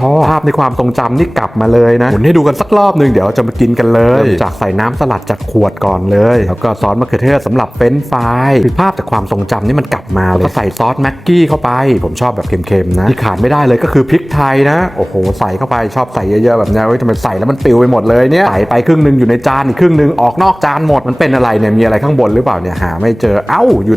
ชอบภาพในความทรงจำนี่กลับมาเลยนะหมุนให้ดูกันสักรอบหนึ่งเดี๋ยวจะมากินกันเลย เริ่มจากใส่น้ำสลัดจากขวดก่อนเลย แล้วก็ซอสมะเขือเทศสำหรับเฟรนช์ฟรายคือภาพจากความทรงจำนี่มันกลับมาเลยแล้วก็ใส่ซอสแม็กกี้เข้าไป ผมชอบแบบเค็มๆนะที่ขาดไม่ได้เลยก็คือพริกไทยนะ โอ้โห ใส่เข้าไปชอบใส่เยอะๆแบบนี้เฮ้ยทำไมใส่แล้วมันปิวไปหมดเลยเนี่ยใส่ไปครึ่งหนึงอยู่ในจานอีกครึ่งหนึงออกนอกจานหมดมันเป็นอะไรเนี่ยมีอะไรข้างบนหรือเปล่าเนี่ยหาไม่เจอเอ้าอยู่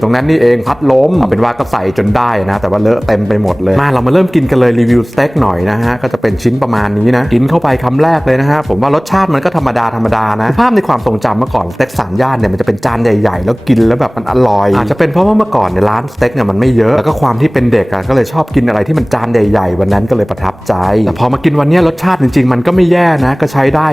ตรงนั้นนี่เองพัดลมเอาเป็นว่าก็ใส่จนได้นะ แต่ว่าเลอะเต็มไปหมดเลยมาเรามาเริ่มกินกันเลยรีวิวสเต็กหน่อยนะฮะก็จะเป็นชิ้นประมาณนี้นะกินเข้าไปคำแรกเลยนะฮะผมว่ารสชาติมันก็ธรรมดาธรรมดานะภาพในความทรงจำเมื่อก่อนสเต็กสามย่านเนี่ยมันจะเป็นจานใหญ่ๆ แล้วกินแล้วแบบมันอร่อยอาจจะเป็นเพราะว่าเมื่อก่อนเนี่ยร้านสเต็กเนี่ยมันไม่เยอะแล้วก็ความที่เป็นเด็กอะก็เลยชอบกินอะไรที่มันจานใหญ่ๆ วันนั้นก็เลยประทับใจแต่พอมากินวันเนี้ยรสชาติจริงๆ มันก็ไม่แย่นะ ก็ใช้ได้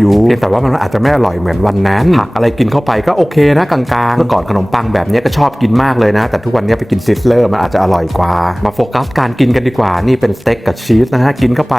อยู่เพียงแต่ว่ามันอาจจะไม่อร่อยเหมือนวันนั้นผักอะไรกินเข้าไปก็โอเคนะกลางๆเมื่อก่อนขนมปังแบบเนี้ยก็ชอบกินมากเลยนะ แต่ทุกวันเนี้ยไปกินซิสเลอร์มันอาจจะอร่อยกว่า มาโฟกัสการกินกันดีกว่านี่เป็นสเต็กกับชีสนะฮะกินเข้าไป